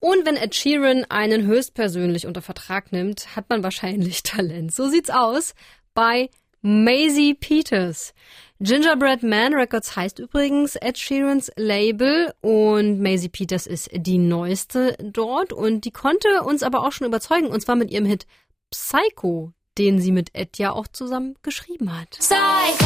Und wenn Ed Sheeran einen höchstpersönlich unter Vertrag nimmt, hat man wahrscheinlich Talent. So sieht's aus bei Maisie Peters. Gingerbread Man Records heißt übrigens Ed Sheerans Label und Maisie Peters ist die neueste dort und die konnte uns aber auch schon überzeugen und zwar mit ihrem Hit Psycho, den sie mit Ed ja auch zusammen geschrieben hat. Psycho,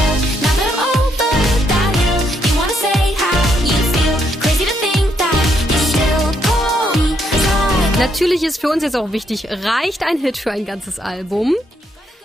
Natürlich ist für uns jetzt auch wichtig, reicht ein Hit für ein ganzes Album?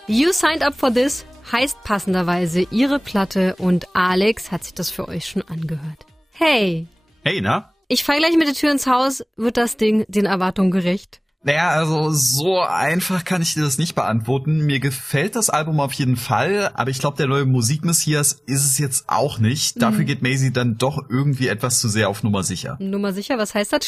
You signed up for this heißt passenderweise ihre Platte und Alex hat sich das für euch schon angehört. Hey. Hey, na? Ich fall gleich mit der Tür ins Haus. Wird das Ding den Erwartungen gerecht? Naja, also so einfach kann ich dir das nicht beantworten. Mir gefällt das Album auf jeden Fall, aber ich glaube, der neue Musikmessias ist es jetzt auch nicht. Dafür mhm. geht Maisie dann doch irgendwie etwas zu sehr auf Nummer sicher. Nummer sicher? Was heißt das?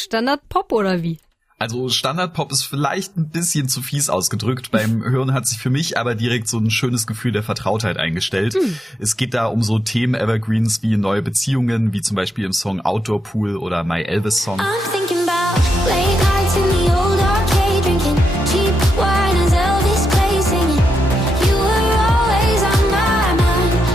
Standard Pop oder wie? Also Standardpop ist vielleicht ein bisschen zu fies ausgedrückt. Beim Hören hat sich für mich aber direkt so ein schönes Gefühl der Vertrautheit eingestellt. Hm. Es geht da um so Themen Evergreens wie neue Beziehungen, wie zum Beispiel im Song Outdoor Pool oder My Elvis Song.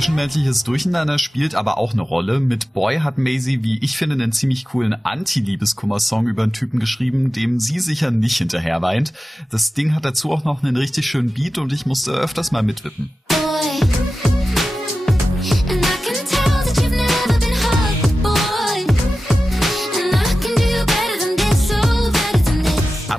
Zwischenmenschliches Durcheinander spielt aber auch eine Rolle. Mit Boy hat Maisie, wie ich finde, einen ziemlich coolen Anti-Liebeskummer-Song über einen Typen geschrieben, dem sie sicher nicht hinterher weint. Das Ding hat dazu auch noch einen richtig schönen Beat und ich musste öfters mal mitwippen.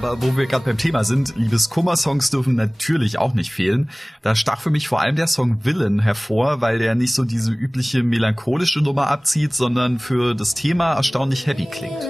Aber wo wir gerade beim Thema sind, Liebeskummer-Songs dürfen natürlich auch nicht fehlen. Da stach für mich vor allem der Song Villain hervor, weil der nicht so diese übliche melancholische Nummer abzieht, sondern für das Thema erstaunlich heavy klingt.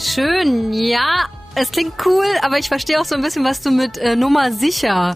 Schön, ja, es klingt cool, aber ich verstehe auch so ein bisschen, was du mit äh, Nummer sicher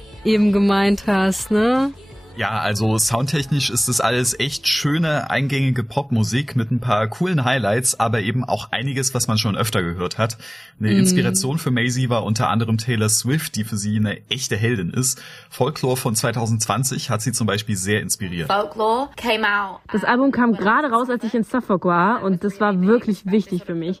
eben gemeint hast, ne? Ja, also soundtechnisch ist das alles echt schöne, eingängige Popmusik mit ein paar coolen Highlights, aber eben auch einiges, was man schon öfter gehört hat. Eine mm. Inspiration für Maisie war unter anderem Taylor Swift, die für sie eine echte Heldin ist. Folklore von 2020 hat sie zum Beispiel sehr inspiriert. Folklore came out. Das Album kam gerade raus, als ich in Suffolk war und das war wirklich wichtig für mich.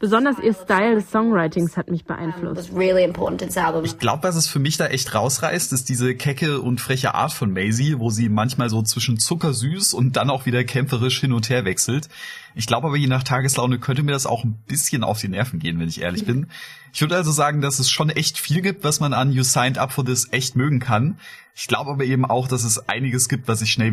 Besonders ihr Style des Songwritings hat mich beeinflusst. Ich glaube, was es für mich da echt rausreißt, ist diese kecke und freche Art von Maisie, wo sie manchmal so zwischen zuckersüß und dann auch wieder kämpferisch hin und her wechselt. Ich glaube aber je nach Tageslaune könnte mir das auch ein bisschen auf die Nerven gehen, wenn ich ehrlich bin. Ich würde also sagen, dass es schon echt viel gibt, was man an You Signed Up for This echt mögen kann. Ich glaube aber eben auch, dass es einiges gibt, was ich schnell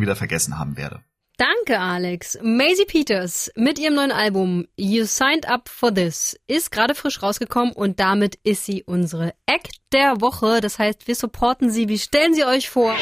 wieder vergessen haben werde. Danke, Alex. Maisie Peters mit ihrem neuen Album You Signed Up for This ist gerade frisch rausgekommen und damit ist sie unsere Act der Woche. Das heißt, wir supporten sie. Wie stellen Sie euch vor?